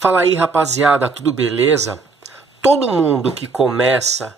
Fala aí, rapaziada, tudo beleza? Todo mundo que começa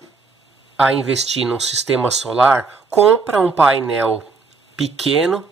a investir num sistema solar compra um painel pequeno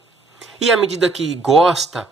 e à medida que gosta,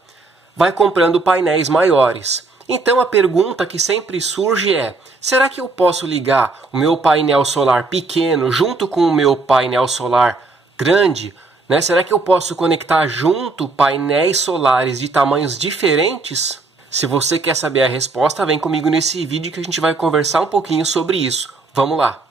vai comprando painéis maiores. Então a pergunta que sempre surge é: será que eu posso ligar o meu painel solar pequeno junto com o meu painel solar grande? Né? Será que eu posso conectar junto painéis solares de tamanhos diferentes? Se você quer saber a resposta, vem comigo nesse vídeo que a gente vai conversar um pouquinho sobre isso. Vamos lá!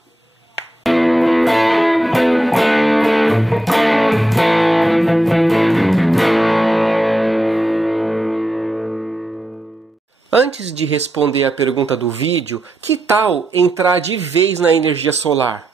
Antes de responder a pergunta do vídeo, que tal entrar de vez na energia solar?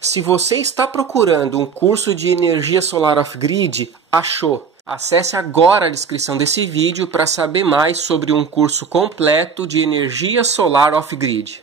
Se você está procurando um curso de energia solar off-grid, achou. Acesse agora a descrição desse vídeo para saber mais sobre um curso completo de energia solar off-grid.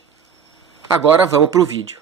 Agora vamos para o vídeo.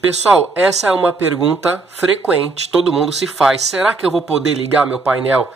Pessoal, essa é uma pergunta frequente, todo mundo se faz. Será que eu vou poder ligar meu painel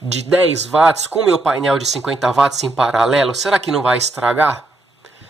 de 10 watts com meu painel de 50 watts em paralelo? Será que não vai estragar?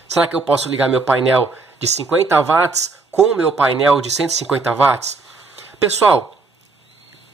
Será que eu posso ligar meu painel de 50 watts com meu painel de 150 watts? Pessoal,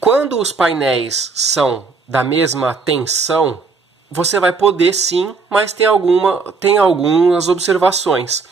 quando os painéis são da mesma tensão, você vai poder sim, mas tem, alguma, tem algumas observações.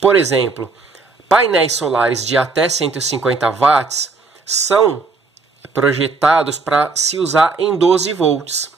Por exemplo, painéis solares de até 150 watts são projetados para se usar em 12 volts.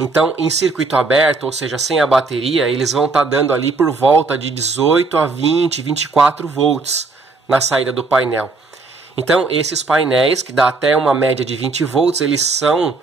Então, em circuito aberto, ou seja, sem a bateria, eles vão estar tá dando ali por volta de 18 a 20, 24 volts na saída do painel. Então, esses painéis, que dá até uma média de 20 volts, eles são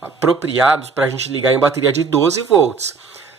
apropriados para a gente ligar em bateria de 12 volts.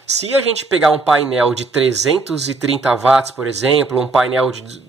Se a gente pegar um painel de 330 watts, por exemplo, um painel de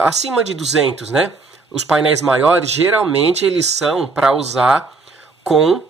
acima de 200, né? Os painéis maiores, geralmente, eles são para usar com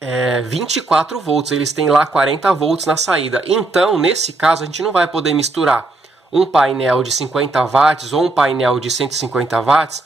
é, 24 volts. Eles têm lá 40 volts na saída. Então, nesse caso, a gente não vai poder misturar um painel de 50 watts ou um painel de 150 watts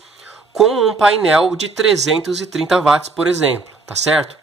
com um painel de 330 watts, por exemplo, tá certo?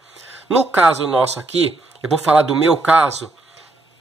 No caso nosso aqui, eu vou falar do meu caso.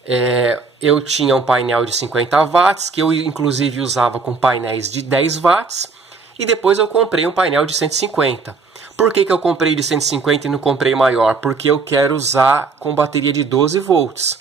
É, eu tinha um painel de 50 watts que eu inclusive usava com painéis de 10 watts e depois eu comprei um painel de 150. Por que, que eu comprei de 150 e não comprei maior? Porque eu quero usar com bateria de 12 volts.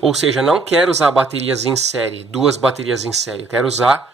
Ou seja, não quero usar baterias em série, duas baterias em série. Eu quero usar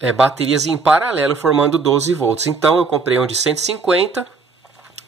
é, baterias em paralelo formando 12 volts. Então eu comprei um de 150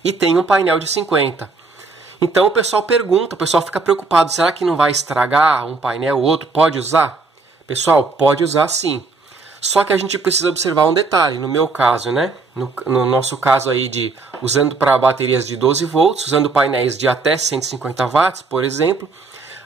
e tenho um painel de 50. Então o pessoal pergunta, o pessoal fica preocupado, será que não vai estragar um painel ou outro? Pode usar? Pessoal, pode usar sim. Só que a gente precisa observar um detalhe, no meu caso, né? No, no nosso caso aí de usando para baterias de 12 volts, usando painéis de até 150 watts, por exemplo,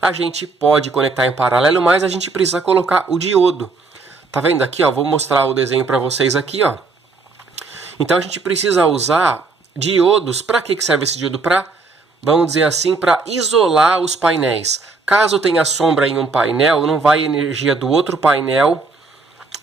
a gente pode conectar em paralelo, mas a gente precisa colocar o diodo. Tá vendo aqui, ó? Vou mostrar o desenho para vocês aqui, ó. Então a gente precisa usar diodos. Para que serve esse diodo? Para, vamos dizer assim, para isolar os painéis. Caso tenha sombra em um painel, não vai energia do outro painel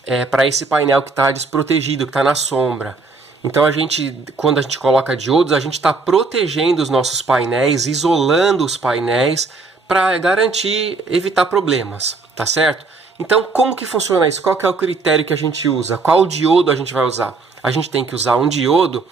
é, para esse painel que está desprotegido, que está na sombra. Então a gente, quando a gente coloca diodos, a gente está protegendo os nossos painéis, isolando os painéis para garantir evitar problemas, tá certo? Então, como que funciona isso? Qual que é o critério que a gente usa? Qual diodo a gente vai usar? A gente tem que usar um diodo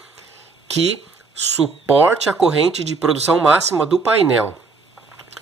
que suporte a corrente de produção máxima do painel,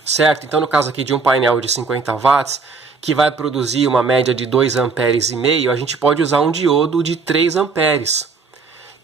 certo? Então, no caso aqui de um painel de 50 watts, que vai produzir uma média de 2 amperes e meio, a gente pode usar um diodo de 3 amperes,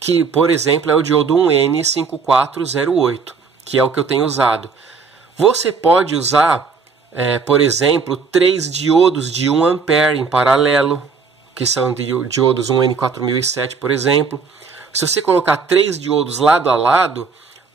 que, por exemplo, é o diodo 1N5408, que é o que eu tenho usado. Você pode usar, é, por exemplo, três diodos de 1 ampere em paralelo, que são diodos 1N4007, por exemplo. Se você colocar três diodos lado a lado,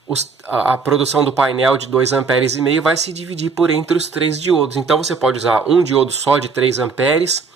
os, a, a, produção do painel de 2 amperes e meio vai se dividir por entre os três diodos. Então você pode usar um diodo só de 3 amperes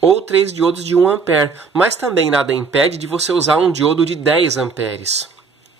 ou três diodos de 1 ampere, mas também nada impede de você usar um diodo de 10 amperes.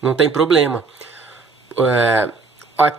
Não tem problema. É,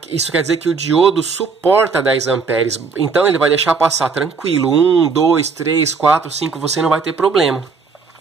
isso quer dizer que o diodo suporta 10 amperes, então ele vai deixar passar tranquilo, 1, 2, 3, 4, 5, você não vai ter problema.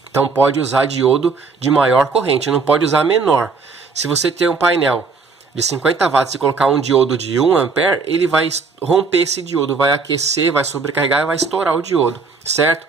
Então pode usar diodo de maior corrente, não pode usar menor. Se você tem um painel de 50 watts e colocar um diodo de 1 ampere, ele vai romper esse diodo, vai aquecer, vai sobrecarregar e vai estourar o diodo, certo?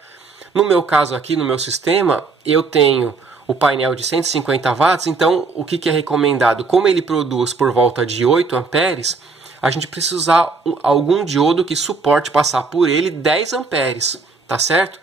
No meu caso aqui, no meu sistema, eu tenho o painel de 150 watts, então o que, que é recomendado? Como ele produz por volta de 8 amperes, a gente precisa usar algum diodo que suporte passar por ele 10 amperes, tá certo?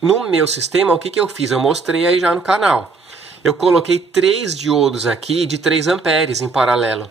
No meu sistema, o que, que eu fiz? Eu mostrei aí já no canal. Eu coloquei três diodos aqui de 3 amperes em paralelo.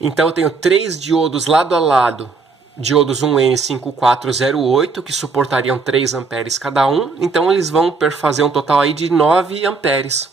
Então eu tenho três diodos lado a lado, diodos 1N5408 que suportariam 3 amperes cada um. Então eles vão fazer um total aí de 9 amperes.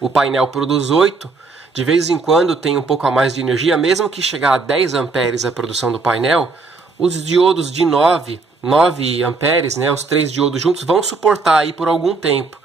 O painel produz 8. De vez em quando tem um pouco a mais de energia, mesmo que chegar a 10 amperes a produção do painel, os diodos de 9, 9 amperes, né, os três diodos juntos, vão suportar aí por algum tempo.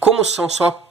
Como são só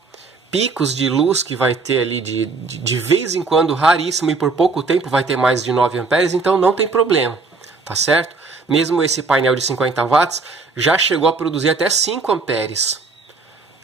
picos de luz que vai ter ali de, de, de, vez em quando, raríssimo e por pouco tempo vai ter mais de 9 amperes, então não tem problema, tá certo? Mesmo esse painel de 50 watts já chegou a produzir até 5 amperes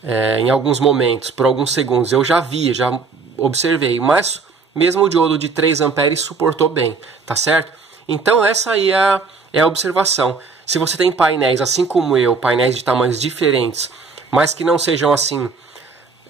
é, em alguns momentos, por alguns segundos. Eu já vi, já observei, mas mesmo o diodo de 3 amperes suportou bem, tá certo? Então essa aí é a, é a observação. Se você tem painéis, assim como eu, painéis de tamanhos diferentes, mas que não sejam assim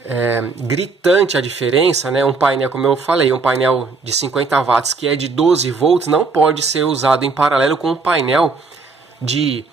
é, gritante a diferença, né? Um painel, como eu falei, um painel de 50 watts que é de 12 volts não pode ser usado em paralelo com um painel de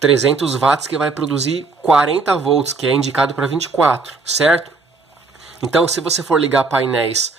300 watts que vai produzir 40 volts, que é indicado para 24, certo? Então, se você for ligar painéis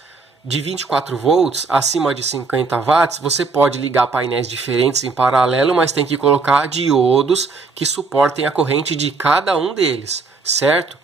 de 24 volts acima de 50 watts, você pode ligar painéis diferentes em paralelo, mas tem que colocar diodos que suportem a corrente de cada um deles certo?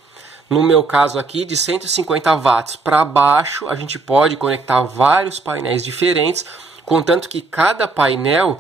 No meu caso aqui, de 150 watts para baixo, a gente pode conectar vários painéis diferentes, contanto que cada painel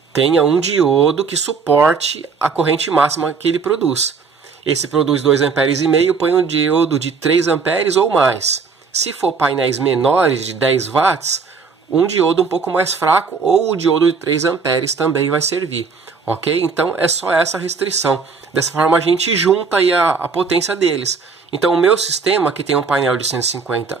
tenha um diodo que suporte a corrente máxima que ele produz. Esse produz 2,5 amperes e meio, põe um diodo de 3 amperes ou mais. Se for painéis menores de 10 watts, um diodo um pouco mais fraco ou o diodo de 3 amperes também vai servir ok? Então é só essa restrição. Dessa forma a gente junta aí a, a potência deles. Então o meu sistema, que tem um painel de 150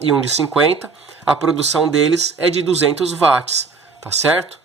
e um de 50, a produção deles é de 200 watts, tá certo?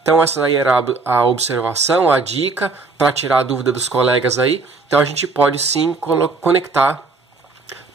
Então essa aí era a observação, a dica para tirar a dúvida dos colegas aí. Então a gente pode sim conectar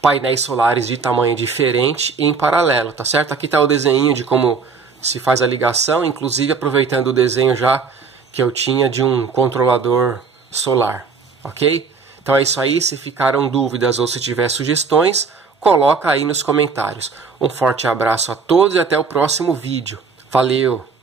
painéis solares de tamanho diferente em paralelo, tá certo? Aqui está o desenho de como se faz a ligação, inclusive aproveitando o desenho já que eu tinha de um controlador solar, ok? Então é isso aí, se ficaram dúvidas ou se tiver sugestões, coloca aí nos comentários. Um forte abraço a todos e até o próximo vídeo. Valeu!